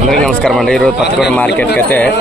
అందరికీ నమస్కారం అండి. ఈరోజు పత్తికొండ మార్కెట్కి అయితే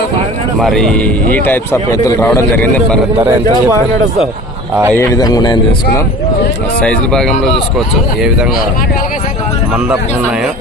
మరి ఈ టైప్స్ ఆఫ్ ఎద్దులు రావడం జరిగింది. మరి ధర ఎంత ఏ విధంగా ఉన్నాయని తెలుసుకుందాం సైజుల భాగంలో చూసుకోవచ్చు. ఏ విధంగా మందపు ఉన్నాయో.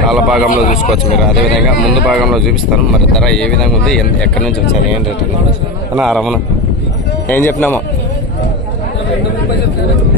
కాల భాగంలో చూసుకోవచ్చు మీరు. అదేవిధంగా ముందు భాగంలో చూపిస్తాను. మరి ధర ఏ విధంగా ఉంది? ఎంత- ఎక్కడి నుంచి వచ్చారు? ఏం రేట్ ఉంది? అన్నా రమణ. ఏం చెప్పినామో?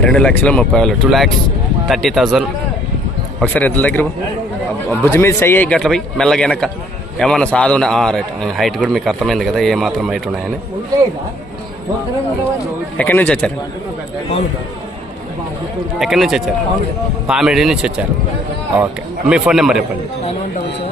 రెండు లక్షల ముప్పై వేలు. టూ ల్యాక్స్ థర్టీ థౌజండ్ ఒకసారి ఎద్దుల దగ్గర. భుజం మీద సై అయ్యి గట్ల పోయి మెల్లగా వెనక. ఏమన్నా సాధు రైట్. హైట్ కూడా మీకు అర్థమైంది కదా ఏ మాత్రం హైట్ ఉన్నాయని. ఎక్కడి నుంచి వచ్చారు? ఎక్కడి నుంచి వచ్చారు? పామిడి నుంచి వచ్చారు. ఓకే. మీ ఫోన్ నెంబర్ చెప్పండి.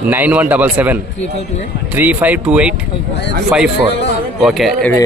Nine one double seven. Three five two eight five four. Okay ఇది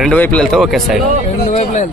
రెండు వైపులు వెళ్తావు ఓకే సైడ్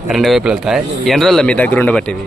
రెండు వైపులా వెళ్తాం. వెళ్తాయి ఎన్ని రోజులు మీ దగ్గర ఉండబట్టి ఇవి?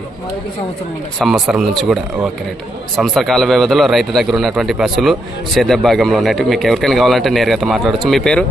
సంవత్సరం నుంచి కూడా. Okay right. సంవత్సర కాల వ్యవధిలో రైతు దగ్గర ఉన్నటువంటి పశువులు సేద్య భాగంలో ఉన్నట్టు మీకు ఎవరికైనా కావాలంటే నేరుగా మాట్లాడవచ్చు మీ పేరు?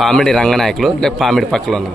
పామిడి రంగనాయకులు లేక పామిడి పక్కలో ఉన్న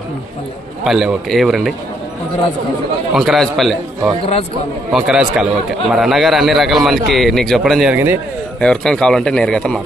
పల్లె. ఓకే. ఏ ఊరండి? ఒక వంకరాజు పల్లె ఒక వంకరాజు కాలు ఓకే. మరి అన్నగారు అన్ని రకాల మందికి నీకు చెప్పడం జరిగింది. ఎవరికైనా కావాలంటే నేరుగా ఉమ్,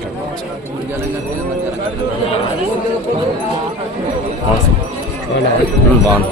బాగుంది.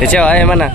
తెచ్చావా ఏమన్నా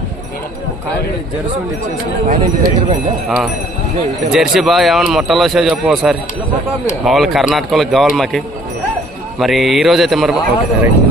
జెర్సీ బాగా ఏమన్నా మొట్టలో వచ్చా చెప్పు ఒకసారి. మామూలు కర్ణాటకలోకి కావాలి మాకు. మరి ఈ రోజు అయితే మరి ఓకే రైట్.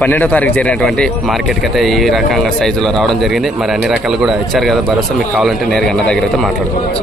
పన్నెండో తారీఖు జరిగినటువంటి మార్కెట్కి అయితే ఈ రకంగా సైజులో రావడం జరిగింది. మరి అన్ని రకాలు కూడా ఇచ్చారు కదా భరోసా. మీకు కావాలంటే నేరుగా అన్న దగ్గర అయితే మాట్లాడుకోవచ్చు.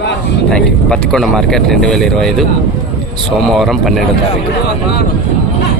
థ్యాంక్ యూ పత్తికొండ మార్కెట్ రెండు వేల ఇరవై ఐదు. సోమవారం పన్నెండో తారీఖు